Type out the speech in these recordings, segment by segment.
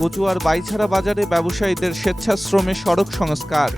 কচুয়ার বাইছাড়া বাজারে ব্যবসায়ীদের স্বেচ্ছাশ্রমে সড়ক সংস্কার।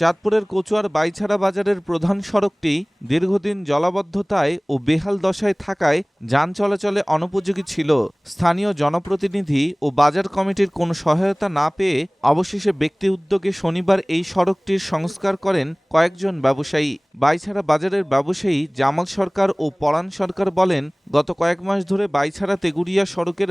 চাঁদপুরের কচুয়ার বাইছাড়া বাজারের প্রধান সড়কটি দীর্ঘদিন জলাবদ্ধতায় ও বেহাল দশায় থাকায় যান চলাচলে অনুপযোগী ছিল। স্থানীয় জনপ্রতিনিধি ও বাজার কমিটির কোনো সহায়তা না পেয়ে অবশেষে ব্যক্তি উদ্যোগে শনিবার এই সড়কটির সংস্কার করেন কয়েকজন ব্যবসায়ী। বাইছাড়া বাজারের ব্যবসায়ী জামাল সরকার ও পরাণ সরকার বলেন, গত কয়েক মাস ধরে বাইছাড়া তেগুড়িয়া সড়কের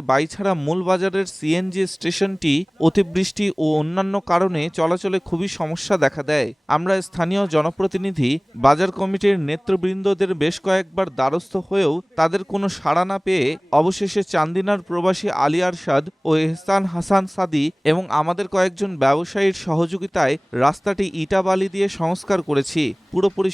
বাইছাড়া মূল বাজারের সিএনজি স্টেশনটি অতিবৃষ্টি ও অন্যান্য কারণে চলাচলে খুবই সমস্যা দেখা দেয়। আমরা স্থানীয় জনপ্রতিনিধি, বাজার কমিটির নেতৃবৃন্দদের বেশ কয়েকবার দ্বারস্থ হয়েও তাদের কোনো সাড়া না পেয়ে অবশেষে চান্দিনার প্রবাসী আলী আরশাদ ও এহসান হাসান সাদি এবং আমাদের কয়েকজন ব্যবসায়ীর সহযোগিতায় রাস্তাটি ইটা বালি দিয়ে সংস্কার করেছি। পুরোপুরি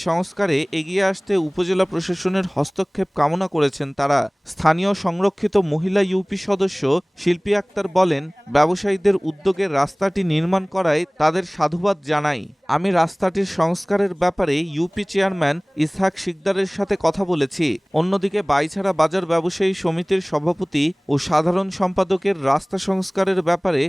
সংস্কারে এগিয়ে আসতে উপজেলা প্রশাসনের হস্তক্ষেপ কামনা করেছেন তারা। স্থানীয় সংরক্ষিত মহিলা ইউপি সদস্য শিল্পী আক্তার বলেন, ব্যবসায়ীদের উদ্যোগে রাস্তাটি নির্মাণ করায় তাদের সাধুবাদ জানাই। আমি রাস্তাটির সংস্কারের ব্যাপারে ইউপি চেয়ারম্যান ইসহাক শিকদারের সাথে কথা বলেছি। অন্যদিকে বাইছাড়া বাজার ব্যবসায়ী সমিতির সভাপতি ও সাধারণ সম্পাদকের রাস্তা সংস্কারের ব্যাপারে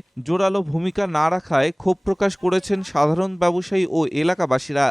জোরালো ভূমিকা না রাখায় ক্ষোভ প্রকাশ করেছেন সাধারণ ব্যবসায়ী ও এলাকাবাসীরা।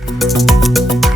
Thank you.